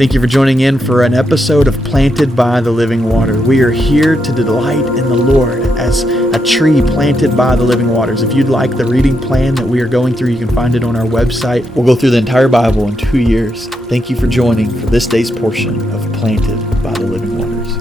Thank you for joining in for an episode of Planted by the Living Water. We are here to delight in the Lord as a tree planted by the living waters. If you'd like the reading plan that we are going through, you can find it on our website. We'll go through the entire Bible in two years. Thank you for joining for this day's portion of Planted by the Living Waters.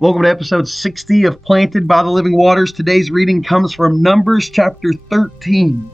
Welcome to episode 60 of Planted by the Living Waters. Today's reading comes from Numbers chapter 13.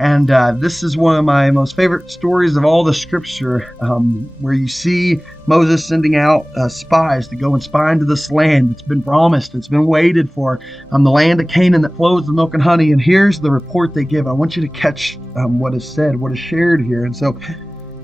And uh, this is one of my most favorite stories of all the scripture, um, where you see Moses sending out uh, spies to go and spy into this land that's been promised, it's been waited for, um, the land of Canaan that flows with milk and honey. And here's the report they give. I want you to catch um, what is said, what is shared here. And so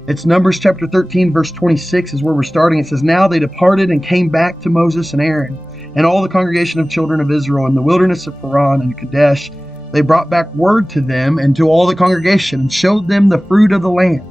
it's Numbers chapter 13, verse 26 is where we're starting. It says, Now they departed and came back to Moses and Aaron and all the congregation of children of Israel in the wilderness of Paran and Kadesh they brought back word to them and to all the congregation and showed them the fruit of the land.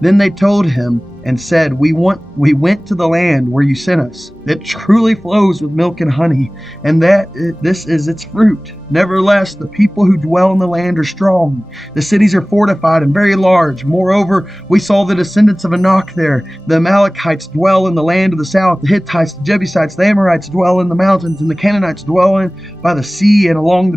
Then they told him and said, "We want we went to the land where you sent us. It truly flows with milk and honey, and that this is its fruit. Nevertheless, the people who dwell in the land are strong. The cities are fortified and very large. Moreover, we saw the descendants of Anak there. The Amalekites dwell in the land of the south. The Hittites, the Jebusites, the Amorites dwell in the mountains, and the Canaanites dwell in by the sea and along the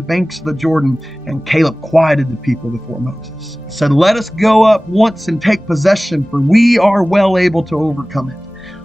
banks of the Jordan." And Caleb quieted the people before Moses. Said, "Let us go up once and take possession, for we are well well able to overcome it.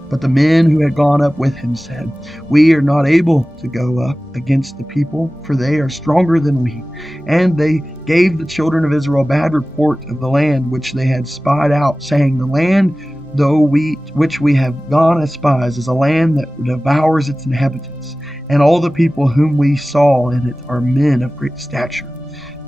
But the men who had gone up with him said, We are not able to go up against the people, for they are stronger than we. And they gave the children of Israel bad report of the land which they had spied out, saying, The land though we which we have gone as spies is a land that devours its inhabitants, and all the people whom we saw in it are men of great stature.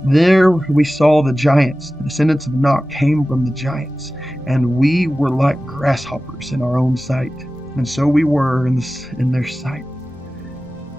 There we saw the giants. The descendants of Anak came from the giants, and we were like grasshoppers in our own sight. And so we were in, this, in their sight.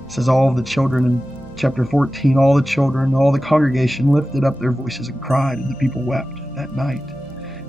It says all the children in chapter 14, all the children, all the congregation lifted up their voices and cried, and the people wept that night.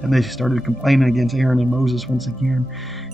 And they started complaining against Aaron and Moses once again.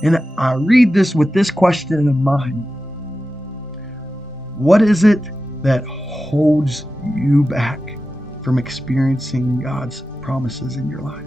And I read this with this question in mind What is it that holds you back from experiencing God's promises in your life?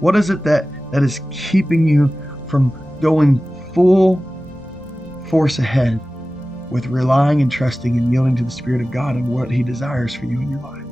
What is it that, that is keeping you from going full force ahead with relying and trusting and yielding to the Spirit of God and what He desires for you in your life?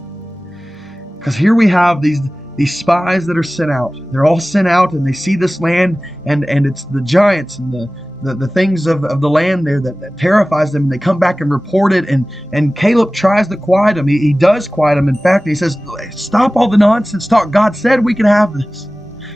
Because here we have these these spies that are sent out. They're all sent out and they see this land and and it's the giants and the the, the things of, of the land there that, that terrifies them. And they come back and report it. And, and Caleb tries to quiet them. He, he does quiet them. In fact, he says, Stop all the nonsense talk. God said we could have this.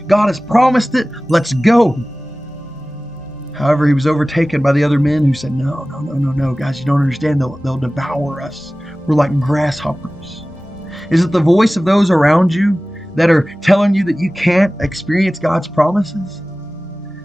God has promised it. Let's go. However, he was overtaken by the other men who said, No, no, no, no, no, guys, you don't understand. They'll, they'll devour us. We're like grasshoppers. Is it the voice of those around you that are telling you that you can't experience God's promises?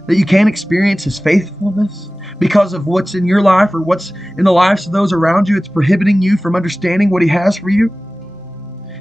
that you can't experience His faithfulness because of what's in your life or what's in the lives of those around you. It's prohibiting you from understanding what He has for you.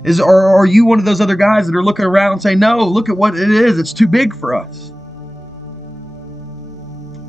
Is or are you one of those other guys that are looking around and saying, "No, look at what it is. It's too big for us."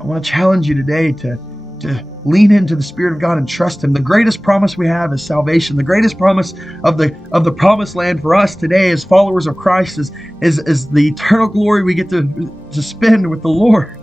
I want to challenge you today to to lean into the Spirit of God and trust Him. The greatest promise we have is salvation. The greatest promise of the of the promised land for us today as followers of Christ is is, is the eternal glory we get to, to spend with the Lord.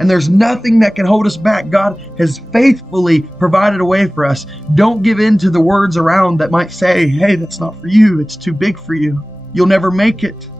And there's nothing that can hold us back. God has faithfully provided a way for us. Don't give in to the words around that might say, hey, that's not for you. It's too big for you. You'll never make it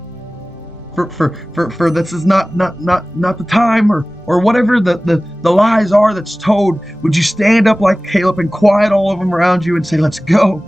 for for for, for this is not not not not the time or or whatever the, the the lies are that's told. Would you stand up like caleb and quiet all of them around you and say let's go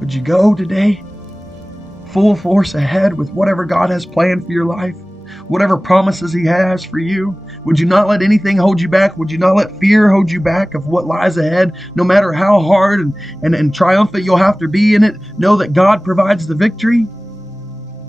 would you go today? Full force ahead with whatever god has planned for your life whatever promises he has for you. Would you not let anything hold you back? Would you not let fear hold you back of what lies ahead no matter how hard and, and, and triumphant you'll have to be in it? Know that god provides the victory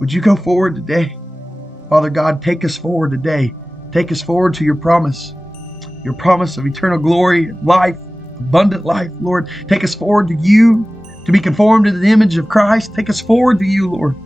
would you go forward today? Father God, take us forward today. Take us forward to your promise, your promise of eternal glory, life, abundant life, Lord. Take us forward to you, to be conformed to the image of Christ. Take us forward to you, Lord.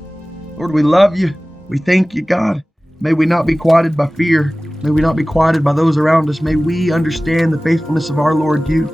Lord, we love you. We thank you, God. May we not be quieted by fear. May we not be quieted by those around us. May we understand the faithfulness of our Lord you.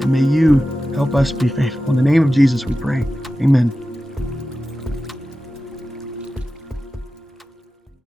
And may you help us be faithful. In the name of Jesus, we pray. Amen.